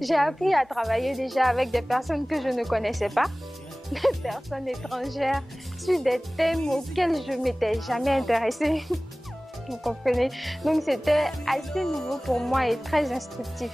J'ai appris à travailler déjà avec des personnes que je ne connaissais pas, des personnes étrangères, sur des thèmes auxquels je ne m'étais jamais intéressée. Vous comprenez? Donc c'était assez nouveau pour moi et très instructif.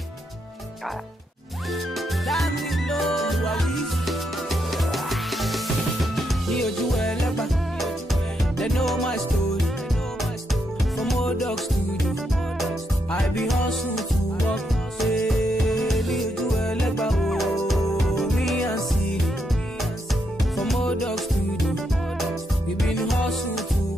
Voilà.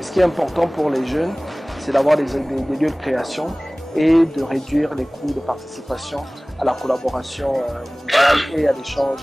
Ce qui est important pour les jeunes, c'est d'avoir des, lieux de création et de réduire les coûts de participation à la collaboration euh, mondiale et à l'échange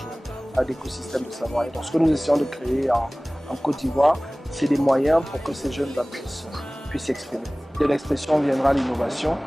euh, d'écosystèmes de savoir. Et donc, ce que nous essayons de créer en Côte d'Ivoire, c'est des moyens pour que ces puissent puissent s'exprimer. De l'expression viendra l'innovation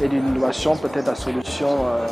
et de l'innovation peut-être la solution euh,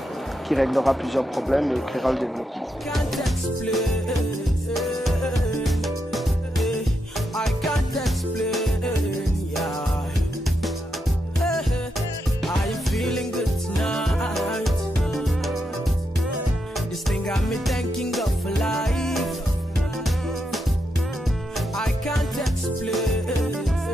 qui réglera plusieurs problèmes et créera le développement.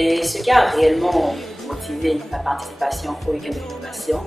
Et ce qui a réellement motivé ma participation au week-end de l'innovation,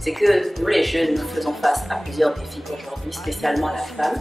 c'est que nous les jeunes, nous faisons face à plusieurs défis aujourd'hui, spécialement la femme.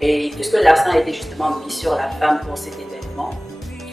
Et puisque l'accent a été justement mis sur la femme pour cet événement,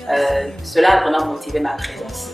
euh, cela a vraiment motivé ma présence.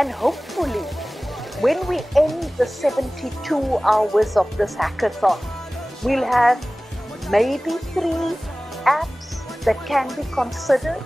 And hopefully, when we end the 72 hours of this hackathon, we'll have maybe three apps that can be considered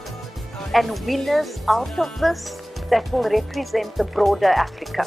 and winners out of this that will represent the broader Africa.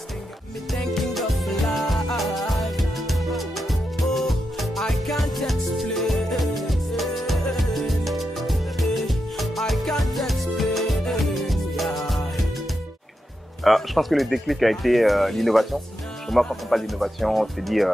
Pense que le déclic a été euh, l'innovation. Moi, quand on parle d'innovation, on s'est dit, euh,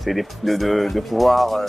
c'est de, de- pouvoir euh,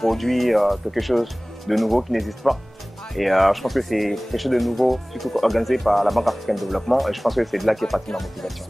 produire euh, quelque chose de nouveau qui n'existe pas. Et je pense que c'est quelque chose de nouveau, surtout organisé par la Banque africaine de développement. Et je pense que c'est de là qu'est partie ma motivation.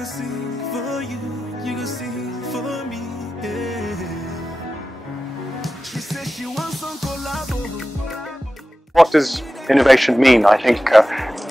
Can sing for you, you can sing for me. Yeah. She said she wants some collabo. What does innovation mean? I think uh,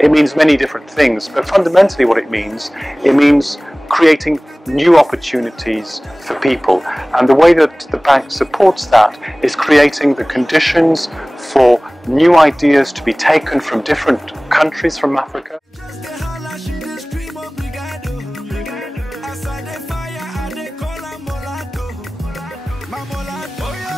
it means many different things, but fundamentally, what it means, it means creating new opportunities for people. And the way that the bank supports that is creating the conditions for new ideas to be taken from different countries from Africa.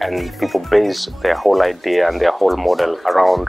And people base their whole idea and their whole model around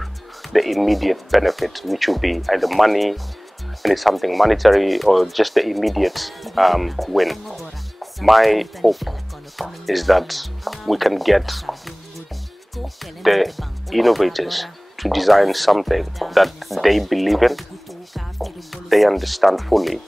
the immediate benefit, which will be either money, and it's something monetary, or just the immediate um, win. my hope is that we can get the innovators to design something that they believe in, they understand fully,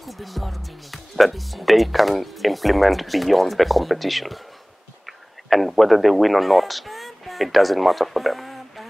that they can implement beyond the competition. And whether they win or not, it doesn't matter for them.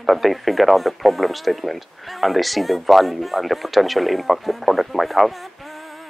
That they figure out the problem statement and they see the value and the potential impact the product might have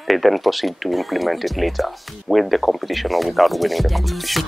they then proceed to implement it later with the competition or without winning the competition.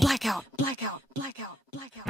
Blackout, blackout, blackout, blackout.